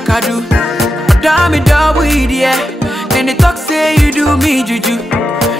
like I do. Damn it, dog weed, yeah. Then they talk, say you do me juju.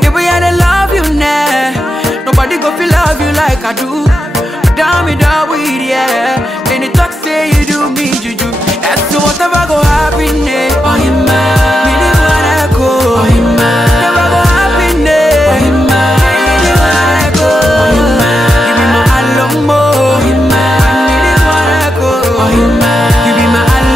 They way I love you now, nobody go feel love you like I do. Damn it, dog weed, yeah.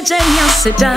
Kagya nyɛ aseda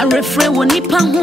awerɛfrɛ wɔ nnipa ho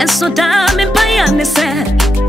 ɛnso daa mempaeɛ ne sɛ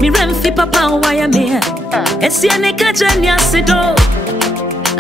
merɛ mfi papa a wayɛ me a ne kagya ne asedo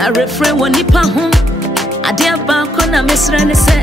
awerɛfrɛ wɔ nnipa ho adeɛ baako na mesrɛ ne sɛ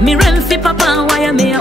merɛ mfi papa a wayɛ me a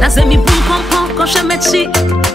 na sɛ mebu nkɔmpɔn kɔhwɛ m'akyi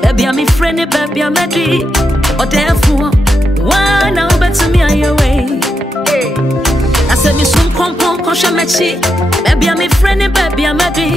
baabi a mefrɛ ne baabi a mɛde ɔdɛɛfoɔ waa na wobɛtumi ayɛ wei sɛ mesom kɔmpɔn kɔhwɛ baabi a mefrɛ ne eh, baabi a mɛde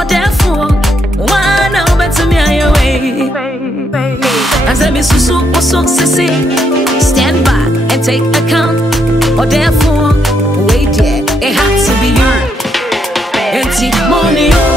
ɔdɛɛfoɔ waa na wobɛtumi ayɛ wei na sɛ mesusu wo so sese stand back and take account. Ɔdɛɛfoɔ wei deɛ it has to be you enti money o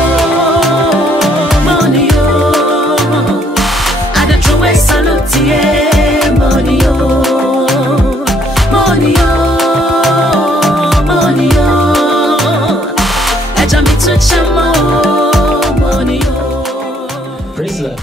a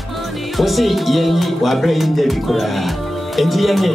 wɔsi yɛn yi w'abrɛ yi ndɛ bi koraa eti yɛn yɛ.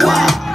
Wow.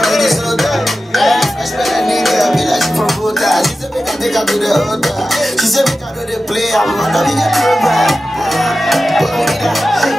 already so done. I spell a nigga, I feel like she from Bogota. She said, We I take her to the hotel. Uh. She said, we can do the play, I'm not being a crowbar.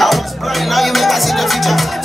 I was blind, now you make I see the future.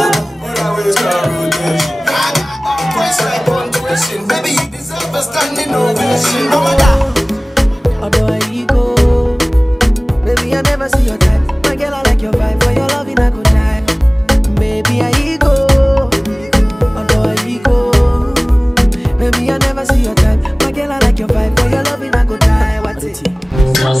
So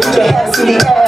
put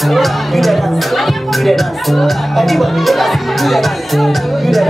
You the dance, you you you you you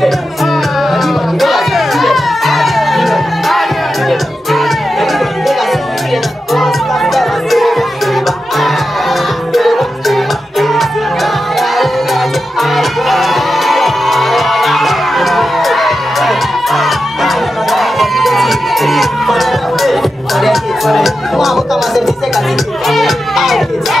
you you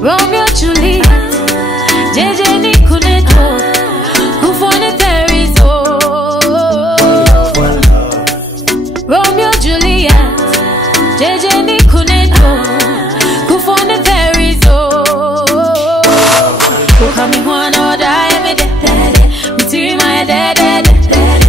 Romeo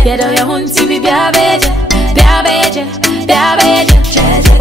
Yedo ya hunti bi bia beje Bia beje Bia beje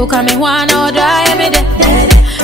Ukami hwana odaye me de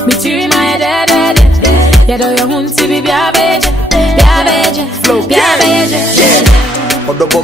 Mitiri ma de de de Yedo ya hunti bi bia beje Bia beje Bia beje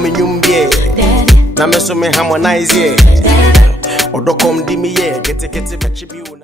me nnwom biɛ na me so me harmonize yɛ ɔdɔ kɔm di me yɛ ketekete bɛkye bi